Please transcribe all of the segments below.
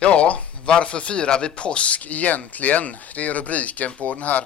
Ja, varför firar vi påsk egentligen? Det är rubriken på den här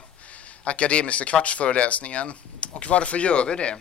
akademiska kvartsföreläsningen. Och varför gör vi det?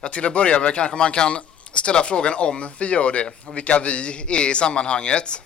Ja, till att börja med kanske man kan ställa frågan om vi gör det och vilka vi är i sammanhanget.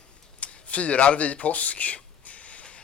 Firar vi påsk?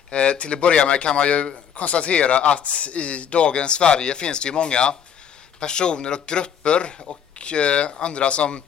Eh, till att börja med kan man ju konstatera att i dagens Sverige finns det ju många personer och grupper och eh, andra som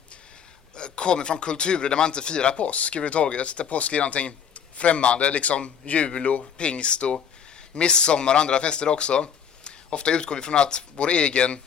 kommer från kulturer där man inte firar påsk överhuvudtaget. Där påsk är någonting främmande, liksom jul och pingst och midsommar och andra fester också. Ofta utgår vi från att vår egen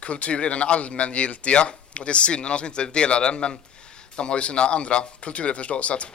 kultur är den allmängiltiga och det är synd om de som inte delar den, men de har ju sina andra kulturer förstås. Så att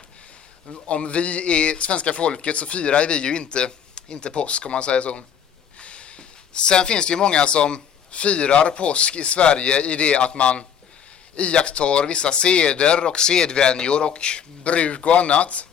om vi är svenska folket så firar vi ju inte, inte påsk om man säger så. Sen finns det ju många som firar påsk i Sverige i det att man iakttar vissa seder och sedvänjor och bruk och annat.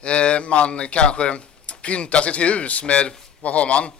Eh, man kanske pyntar sitt hus med, vad har man?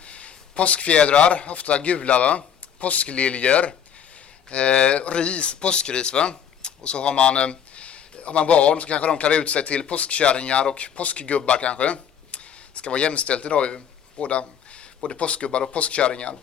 Påskfjädrar, ofta gula, va? påskliljor, eh, ris, påskris. Va? Och så har man, eh, har man barn så kanske de klär ut sig till påskkärringar och påskgubbar kanske. Det ska vara jämställt idag ju, båda, både påskgubbar och påskkärringar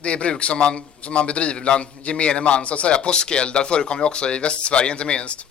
det bruk som man, som man bedriver bland gemene man, så att säga. Påskeldar förekommer också i Västsverige inte minst.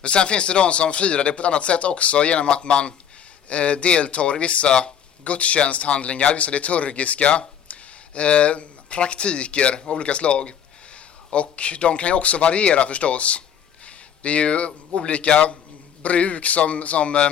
Men sen finns det de som firar det på ett annat sätt också genom att man eh, deltar i vissa gudstjänsthandlingar, vissa liturgiska eh, praktiker av olika slag. Och de kan ju också variera förstås. Det är ju olika bruk som, som eh,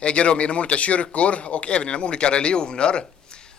äger rum inom olika kyrkor och även inom olika religioner.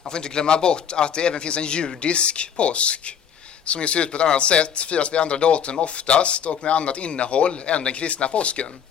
Man får inte glömma bort att det även finns en judisk påsk som ju ser ut på ett annat sätt, firas vid andra datum oftast och med annat innehåll än den kristna påsken.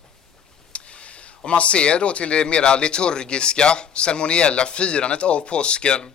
Om man ser då till det mera liturgiska, ceremoniella firandet av påsken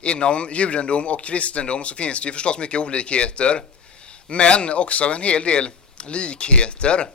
inom judendom och kristendom så finns det ju förstås mycket olikheter, men också en hel del likheter.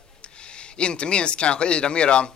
Inte minst kanske i de mera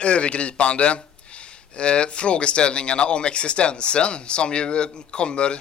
övergripande eh, frågeställningarna om existensen som ju eh, kommer eh,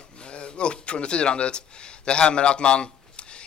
upp under firandet. Det här med att man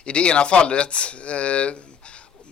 i det ena fallet eh,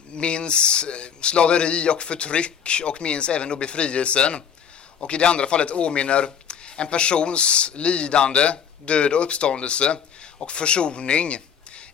minns eh, slaveri och förtryck och minns även då befrielsen. Och i det andra fallet åminner en persons lidande, död och uppståndelse och försoning. I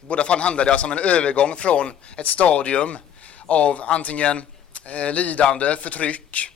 båda fall handlar det alltså om en övergång från ett stadium av antingen eh, lidande, förtryck,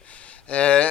eh,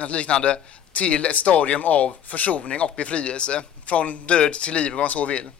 något liknande, till ett stadium av försoning och befrielse. Från död till liv, om man så vill.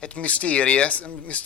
Ett mysterie,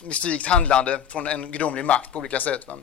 mystikt handlande från en gudomlig makt på olika sätt. Va?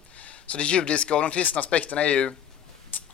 Så det judiska och de kristna aspekterna är ju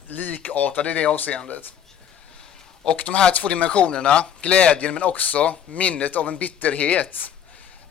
likartade i det avseendet. Och de här två dimensionerna, glädjen men också minnet av en bitterhet,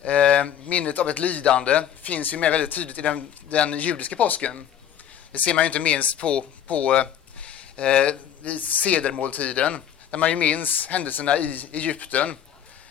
eh, minnet av ett lidande, finns ju med väldigt tydligt i den, den judiska påsken. Det ser man ju inte minst på, på eh, vid sedermåltiden, där man ju minns händelserna i Egypten.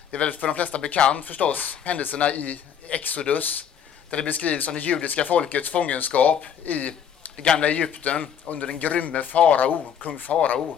Det är väl för de flesta bekant förstås, händelserna i Exodus, där det beskrivs om det judiska folkets fångenskap i det gamla Egypten under den grymme farao, kung farao.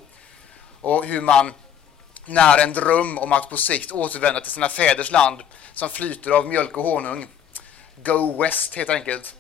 Och hur man när en dröm om att på sikt återvända till sina fäders land som flyter av mjölk och honung. Go West helt enkelt.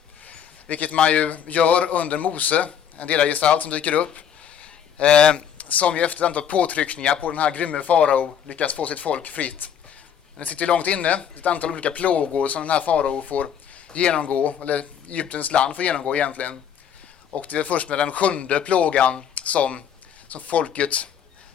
Vilket man ju gör under Mose, en ledargestalt som dyker upp eh, som ju efter ett antal påtryckningar på den här grymme farao lyckas få sitt folk fritt. Men det sitter långt inne, ett antal olika plågor som den här farao får genomgå, eller Egyptens land får genomgå egentligen. Och det är först med den sjunde plågan som, som folket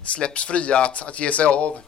släpps fria att, att ge sig av.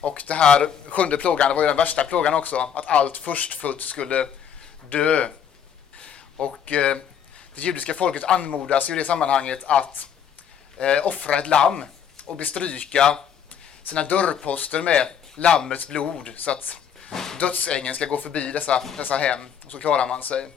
Och det här sjunde plågan var ju den värsta plågan också, att allt förstfött skulle dö. Och eh, det judiska folket anmodas i det sammanhanget att eh, offra ett lamm och bestryka sina dörrposter med lammets blod så att dödsängeln ska gå förbi dessa, dessa hem och så klarar man sig.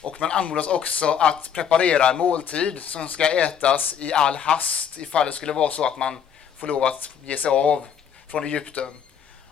Och man anmodas också att preparera en måltid som ska ätas i all hast ifall det skulle vara så att man får lov att ge sig av från Egypten.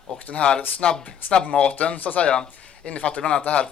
Och den här snabb, snabbmaten så att säga innefattar bland annat det här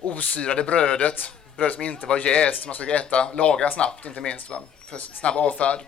osyrade brödet, bröd som inte var jäst, som man skulle äta, lagra snabbt inte minst. Va? för snabb avfärd.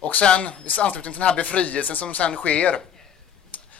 Och sen, i anslutning till den här befrielsen som sen sker,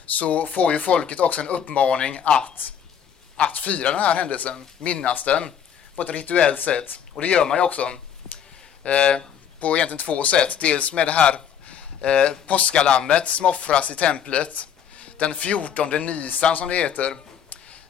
så får ju folket också en uppmaning att, att fira den här händelsen, minnas den, på ett rituellt sätt. Och det gör man ju också eh, på egentligen två sätt. Dels med det här eh, påskalammet som offras i templet den 14 Nisan som det heter.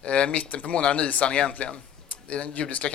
Eh, mitten på månaden Nisan egentligen. I den judiska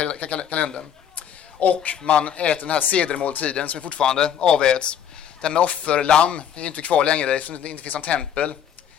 kalendern. Och man äter den här sedermåltiden som fortfarande aväts. Den med offerlamm är inte kvar längre eftersom det inte finns någon tempel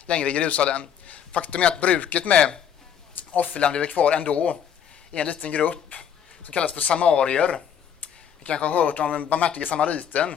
längre i Jerusalem. Faktum är att bruket med offerlamm lever kvar ändå i en liten grupp som kallas för samarier. Ni kanske har hört om den barmhärtige samariten.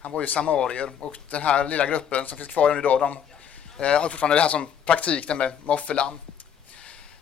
Han var ju samarier och den här lilla gruppen som finns kvar än idag, de eh, har fortfarande det här som praktik, det med offerlamm.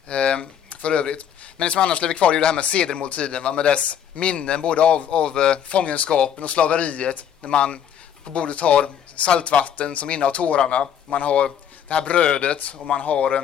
Eh, för övrigt. Men det som annars lever kvar är ju det här med sedermåltiden, va, med dess minnen både av, av eh, fångenskapen och slaveriet, när man på bordet har saltvatten som innehar tårarna, man har det här brödet och man har eh,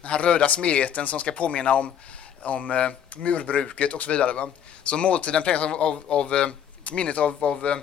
den här röda smeten som ska påminna om, om eh, murbruket och så vidare. Va? Så måltiden präglas av, av, av minnet av, av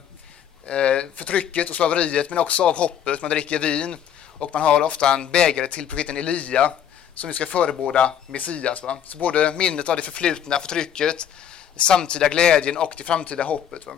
förtrycket och slaveriet men också av hoppet. Man dricker vin och man har ofta en bägare till profeten Elia som ska förebåda Messias. Va? Så både minnet av det förflutna förtrycket, samtida glädjen och det framtida hoppet. Va?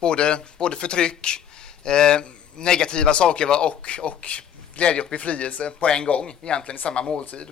Både, både förtryck, eh, negativa saker va? Och, och glädje och befrielse på en gång, egentligen i samma måltid.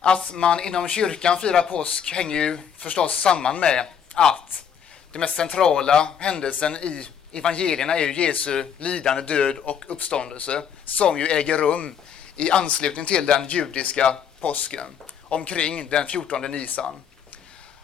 Att man inom kyrkan firar påsk hänger ju förstås samman med att den mest centrala händelsen i evangelierna är ju Jesu lidande, död och uppståndelse som ju äger rum i anslutning till den judiska påsken omkring den 14 Nisan.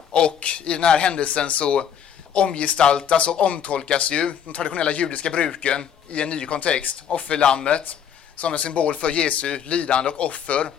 Och i den här händelsen så omgestaltas och omtolkas ju de traditionella judiska bruken i en ny kontext. Offerlammet som en symbol för Jesu lidande och offer.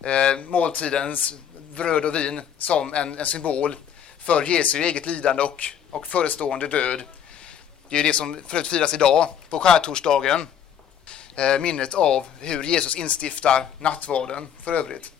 Eh, måltidens bröd och vin som en, en, symbol för Jesu eget lidande och, och förestående död. Det är ju det som förut firas idag på skärtorsdagen. Eh, minnet av hur Jesus instiftar nattvarden för övrigt.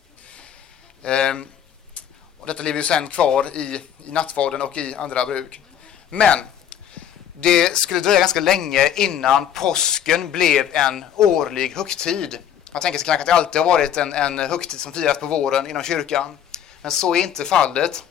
Eh, och detta lever ju sen kvar i, i nattvarden och i andra bruk. Men det skulle dröja ganska länge innan påsken blev en årlig högtid. Man tänker sig kanske att det alltid har varit en, en högtid som firas på våren inom kyrkan. Men så är inte fallet.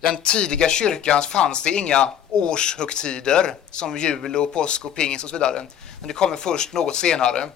Den tidiga kyrkan fanns det inga årshögtider som jul och påsk och pingst och så vidare. Men det kommer först något senare.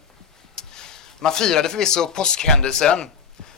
Man firade förvisso påskhändelsen,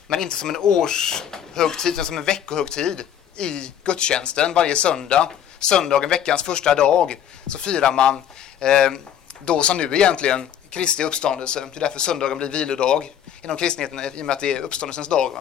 men inte som en årshögtid, utan som en veckohögtid i gudstjänsten varje söndag söndagen, veckans första dag, så firar man eh, då som nu egentligen Kristi uppståndelse. Det är därför söndagen blir vilodag inom kristenheten i och med att det är uppståndelsens dag. Va?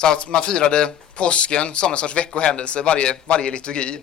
Så att man firade påsken som en sorts veckohändelse varje, varje liturgi.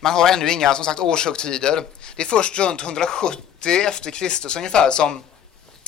Man har ännu inga som sagt årshögtider. Det är först runt 170 efter Kristus ungefär som,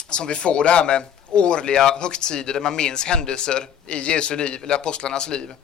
som vi får det här med årliga högtider där man minns händelser i Jesu liv, eller apostlarnas liv.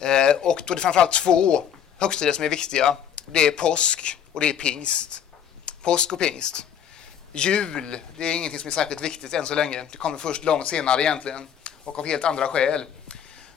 Eh, och då är det framförallt två högtider som är viktiga. Det är påsk och det är pingst. Påsk och pingst. Jul, det är ingenting som är särskilt viktigt än så länge. Det kommer först långt senare egentligen och av helt andra skäl.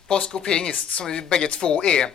Påsk och pingst, som ju bägge två är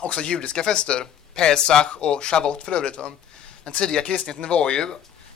också judiska fester. Pesach och Shavuot för övrigt. Va? Den tidiga kristenheten var ju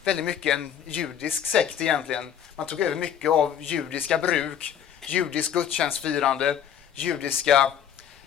väldigt mycket en judisk sekt egentligen. Man tog över mycket av judiska bruk, judisk gudstjänstfirande, judiska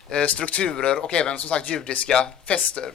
Eh, strukturer och även som sagt judiska fester.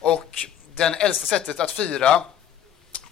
Och det äldsta sättet att fira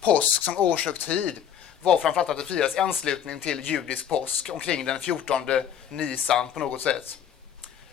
påsk som årshögtid var framförallt att det firades i anslutning till judisk påsk omkring den 14 Nisan på något sätt.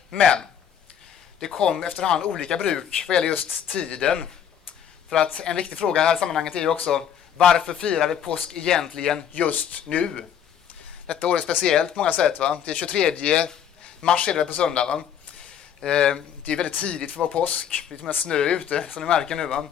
Men det kom efterhand olika bruk vad gäller just tiden. För att en viktig fråga här i sammanhanget är ju också varför firar vi påsk egentligen just nu? Detta år är speciellt på många sätt. Va? Det är 23 mars är det på söndag. Va? Eh, det är väldigt tidigt för att vara påsk. Det är till och med snö ute, som ni märker nu. Va?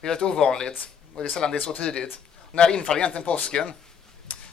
Det är väldigt ovanligt och det är sällan det är så tidigt. När infaller egentligen påsken?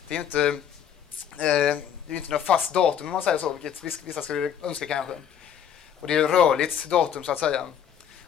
Det är inte, eh, det är inte något fast datum om man säger så, vilket vissa skulle önska kanske. Och det är ett rörligt datum så att säga.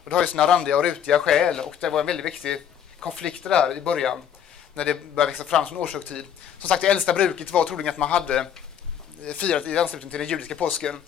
Och det har ju sina randiga och rutiga skäl och det var en väldigt viktig konflikt där i början när det började växa fram som årshögtid. Som sagt, det äldsta bruket var troligen att man hade eh, firat i anslutning till den judiska påsken.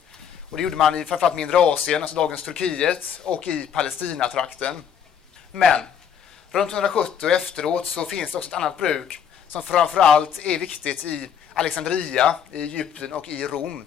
Och det gjorde man i framförallt mindre Asien, alltså dagens Turkiet, och i Palestinatrakten. Men runt 170 och efteråt så finns det också ett annat bruk som framförallt är viktigt i Alexandria, i Egypten och i Rom.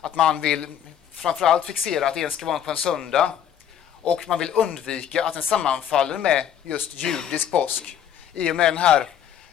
att man vill framförallt fixera att det ska vara på en söndag och man vill undvika att den sammanfaller med just judisk påsk. I och med den här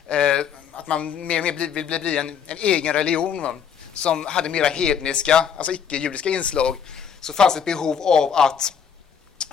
eh, att man mer och mer vill bli, bli en, en, egen religion som hade mera hedniska, alltså icke-judiska inslag, så fanns det ett behov av att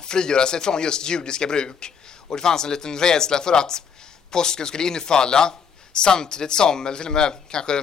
frigöra sig från just judiska bruk. Och det fanns en liten rädsla för att påsken skulle infalla samtidigt som, eller till och med kanske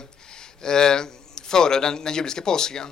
eh, före den, den judiska påsken.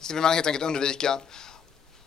Så det vill man helt enkelt undvika.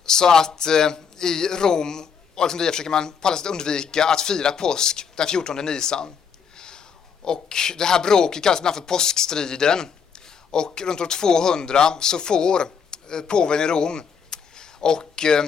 Så att eh, i Rom och liksom Alexandria försöker man på alla sätt undvika att fira påsk den 14 Nisan. Och det här bråket kallas ibland för påskstriden. Och runt år 200 så får eh, påven i Rom och eh,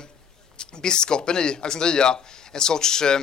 biskopen i Alexandria en sorts eh,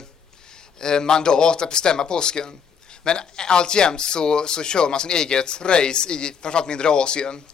eh, mandat att bestämma påsken. Men alltjämt så, så kör man sin eget race i framförallt mindre Asien.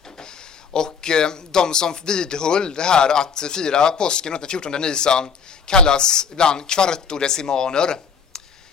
Och eh, de som vidhöll det här att fira påsken runt den 14 Nisan kallas ibland kvartodecimaner.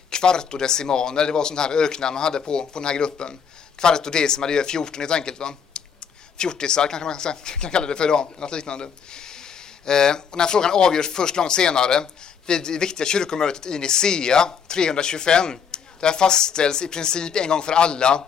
Kvartodecimaner, det var sånt här öknamn man hade på, på den här gruppen. Kvartodecimaner, det är 14 helt enkelt. Va? Fjortisar kanske man kan, kan kalla det för idag, något liknande. Eh, och den här frågan avgörs först långt senare vid det viktiga kyrkomötet i Nicea 325. Där fastställs i princip en gång för alla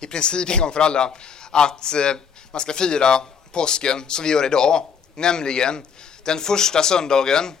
i princip en gång för alla att eh, man ska fira påsken som vi gör idag, nämligen den första söndagen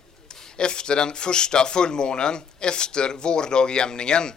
efter den första fullmånen efter vårdagjämningen.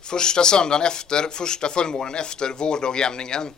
Första söndagen efter första fullmånen efter vårdagjämningen.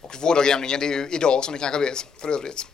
Och vårdagjämningen det är ju idag som ni kanske vet för övrigt.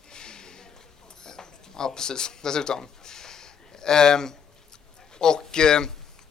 Ja, precis. Dessutom. Ehm, och eh,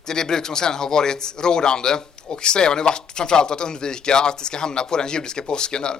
det är det bruk som sedan har varit rådande. Och strävan har varit framförallt att undvika att det ska hamna på den judiska påsken där.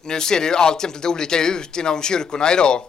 Nu ser det ju alltjämt lite olika ut inom kyrkorna idag.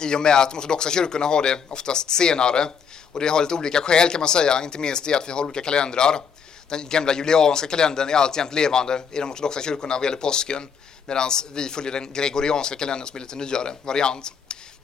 I och med att de ortodoxa kyrkorna har det oftast senare. Och det har lite olika skäl kan man säga, inte minst i att vi har olika kalendrar. Den gamla julianska kalendern är alltjämt levande i de ortodoxa kyrkorna vad gäller påsken. Medan vi följer den gregorianska kalendern som är lite nyare variant.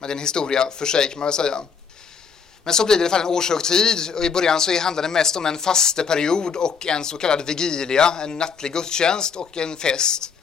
Men det är en historia för sig kan man väl säga. Men så blir det i alla fall en årshögtid och i början så handlar det mest om en fasteperiod och en så kallad vigilia, en nattlig gudstjänst och en fest.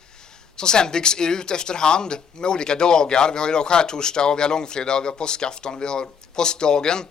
Som sen byggs ut efterhand med olika dagar. Vi har idag skärtorsdag och vi har långfredag och vi har påskafton och vi har påskdagen.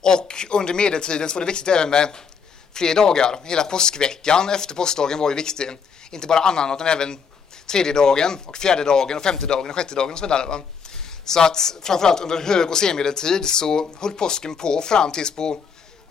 Och under medeltiden så var det viktigt även med fler dagar. Hela påskveckan efter påskdagen var ju viktig. Inte bara annan utan även tredje dagen och fjärde dagen och femte dagen och sjätte dagen och så vidare. Så att framförallt under hög och senmedeltid så höll påsken på fram tills på,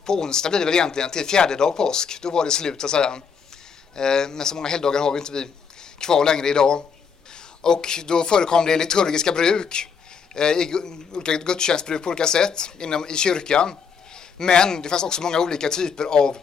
på onsdag blir det väl egentligen, till fjärde dag påsk. Då var det slut så att säga. Eh, men så många helgdagar har vi inte vi kvar längre idag. Och då förekom det liturgiska bruk, eh, i olika gudstjänstbruk på olika sätt inom, i kyrkan. Men det fanns också många olika typer av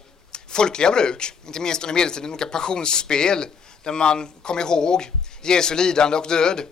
folkliga bruk, inte minst under medeltiden, olika passionsspel där man kom ihåg Jesu lidande och död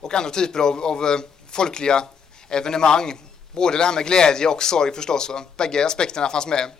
och andra typer av, av eh, folkliga evenemang. Både det här med glädje och sorg förstås. Va? Bägge aspekterna fanns med.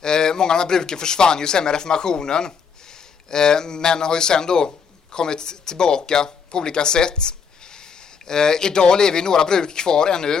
Eh, många av de här bruken försvann ju sen med reformationen. Eh, men har ju sen då kommit tillbaka på olika sätt. Eh, idag lever ju några bruk kvar ännu.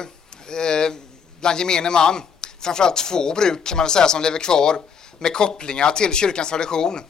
Eh, bland gemene man. Framförallt två bruk kan man säga som lever kvar med kopplingar till kyrkans tradition.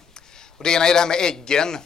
Och det ena är det här med äggen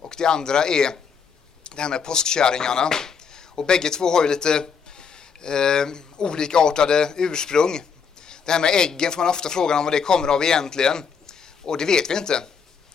och det andra är det här med påskkärringarna. Och bägge två har ju lite eh, olikartade ursprung. Det här med äggen får man ofta frågan om vad det kommer av egentligen. Och det vet vi inte,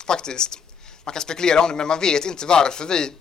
faktiskt. Man kan spekulera om det, men man vet inte varför vi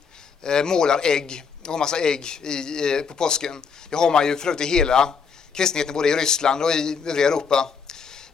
eh, målar ägg och har massa ägg i, eh, på påsken. Det har man ju förut i hela kristenheten, både i Ryssland och i övriga Europa.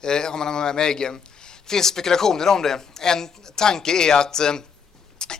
Eh, har man med, med äggen. Det finns spekulationer om det. En tanke är att eh,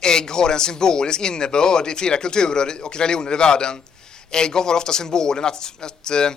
Ägg har en symbolisk innebörd i flera kulturer och religioner i världen. Ägg har ofta symbolen att, att äh,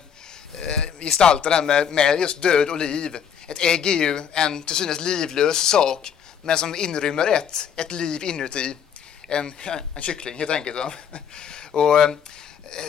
gestalta det här med, med, just död och liv. Ett ägg är ju en till synes livlös sak, men som inrymmer ett, ett liv inuti. En, en kyckling helt enkelt. Va? Och, eh,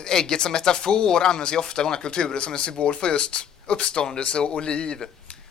ägget som metafor används ju ofta i många kulturer som en symbol för just uppståndelse och, och liv.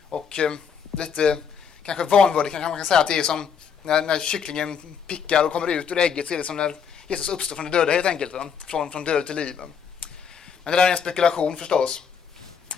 Och eh, lite kanske vanvördigt kanske man kan säga att det är som när, när kycklingen pickar och kommer ut ur ägget så är det som när Jesus uppstår från de döda helt enkelt. Va? Från, från död till liv. Men det där är en spekulation förstås.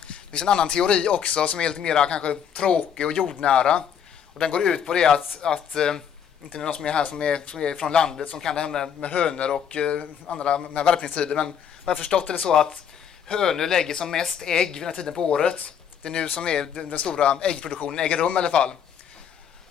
Det finns en annan teori också som är lite mer kanske tråkig och jordnära. Och den går ut på det att, att eh, Inte någon som är här som är, som är från landet som kan det här med, med hönor och uh, andra med värpningstider. Men vad jag förstått är det så att hönor lägger som mest ägg vid den här tiden på året. Det är nu som är den stora äggproduktionen äger rum i alla fall.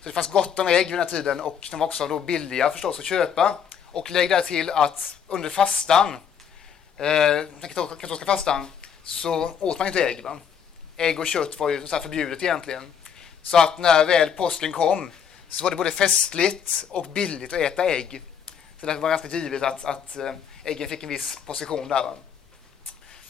Så det fanns gott om ägg vid den här tiden och de var också då billiga förstås att köpa. Och lägg där till att under fastan, eh, den katolska fastan, så åt man inte ägg. Va? Ägg och kött var ju så förbjudet egentligen. Så att när väl påsken kom så var det både festligt och billigt att äta ägg. Så därför var det ganska givet att, att eh, äggen fick en viss position där. Va?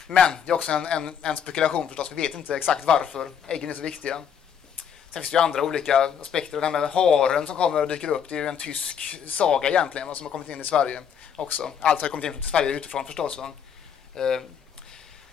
Men det är också en, en, en, spekulation förstås. Vi vet inte exakt varför äggen är så viktiga. Sen finns det ju andra olika aspekter. Det här med haren som kommer och dyker upp, det är ju en tysk saga egentligen, som har kommit in i Sverige också. Allt har kommit in till Sverige utifrån förstås. Va? Eh,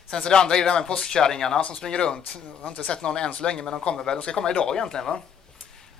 sen så det andra är det här med påskkärringarna som springer runt. Jag har inte sett någon än så länge, men de kommer väl. De ska komma idag egentligen, va?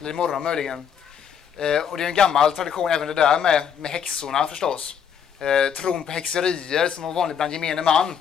Eller imorgon möjligen. Eh, och det är en gammal tradition även det där med, med häxorna förstås. Eh, tron på häxerier som var vanligt bland gemene man.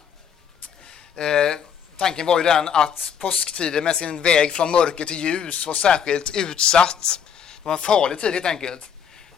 Tanken var ju den att påsktiden med sin väg från mörker till ljus var särskilt utsatt. Det var en farlig tid helt enkelt.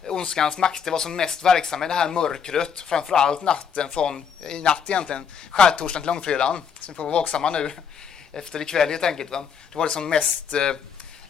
Ondskans makter var som mest verksamma i det här mörkret, framförallt natten från, i natt egentligen, skärtorsdagen till långfredagen. Så vi får vara vaksamma nu efter ikväll helt enkelt. Va? Det var det som mest eh,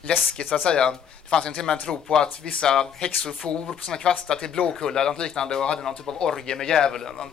läskigt så att säga. Det fanns ju till och med en tro på att vissa häxor for på sina kvastar till Blåkulla eller något liknande och hade någon typ av orgie med djävulen. Va?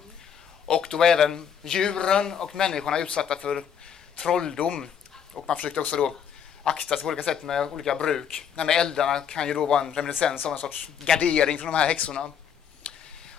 Och då var även djuren och människorna utsatta för trolldom. Och man försökte också då akta sig på olika sätt med olika bruk. Det här med eldarna kan ju då vara en reminiscens av en sorts gardering från de här häxorna.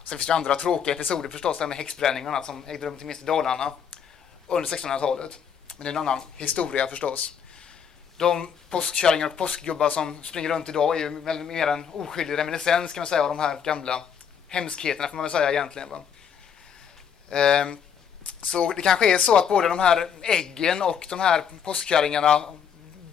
Sen finns det andra tråkiga episoder förstås, det här med häxbränning och annat som ägde rum till minst i Dalarna under 1600-talet. Men det är en annan historia förstås. De påskkärringar och påskgubbar som springer runt idag är ju mer en oskyldig reminiscens kan man säga av de här gamla hemskheterna får man väl säga egentligen. Va? Ehm, så det kanske är så att både de här äggen och de här påskkärringarna,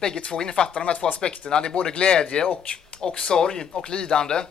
bägge två innefattar de här två aspekterna. Det är både glädje och, och sorg och lidande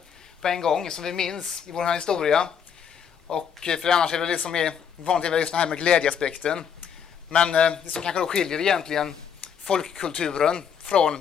på en gång, som vi minns i vår här historia. Och eh, för annars är det liksom det som är vanligt just det här med glädjeaspekten. Men eh, det som kanske då skiljer egentligen folkkulturen från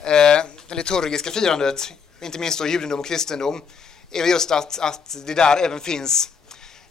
eh, det liturgiska firandet, inte minst då judendom och kristendom, är just att, att det där även finns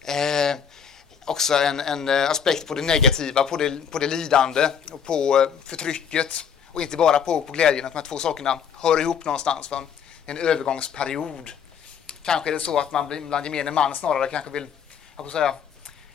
eh, också en, en, eh, aspekt på det negativa, på det, på det lidande och på eh, förtrycket. Och inte bara på, på glädjen, att de här två sakerna hör ihop någonstans. Va? En övergångsperiod. Kanske är det så att man bland gemene man snarare kanske vill jag säga,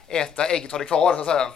äta ägget och ha det kvar, så att säga.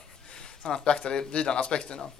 Sen att beakta de lidande aspekterna.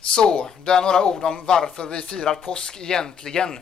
Så, där några ord om varför vi firar påsk egentligen.